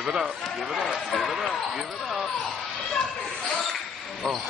Give it up, give it up, give it up, give it up. Oh.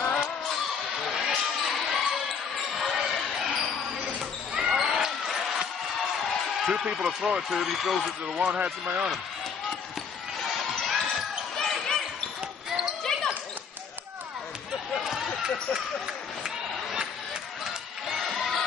Two people to throw it to, he throws it to the one had somebody on him.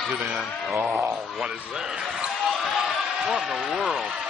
Get in. Oh, what is that? What in the world?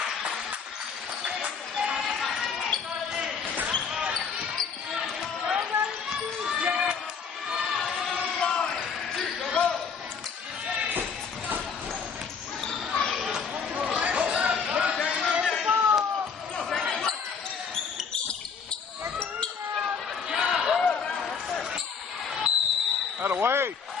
Out.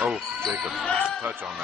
Oh, Jacob, touch on.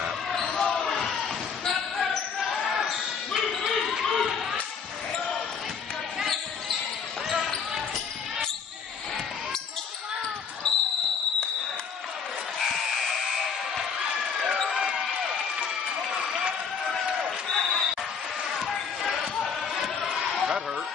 That hurt.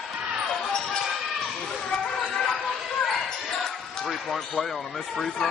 Three point play on a missed free throw.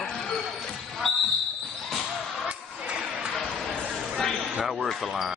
Now we're at the line.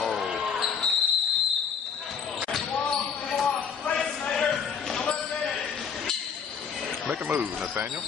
Oh. Make a move, Nathaniel.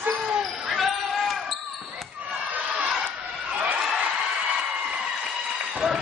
Shot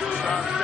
to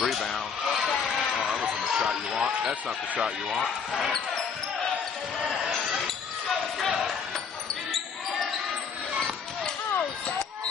Rebound. Oh, that wasn't the shot you want. That's not the shot you want.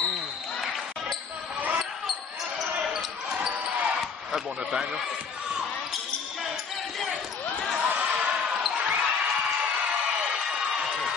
Mm. That one, Nathaniel.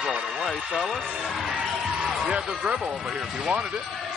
Throw it away, fellas. You had the dribble over here if you wanted it.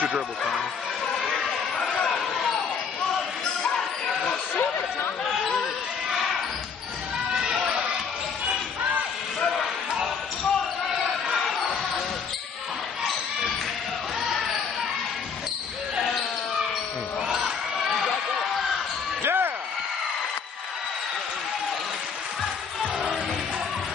Your dribble, Tommy.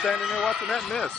Standing there watching that miss.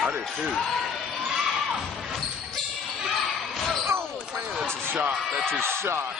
I did too. Oh man, that's a shot. That's his shot.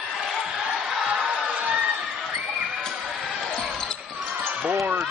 Board.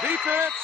Defense.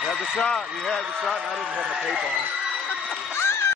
You had the shot. You had the shot, and I didn't have the tape on.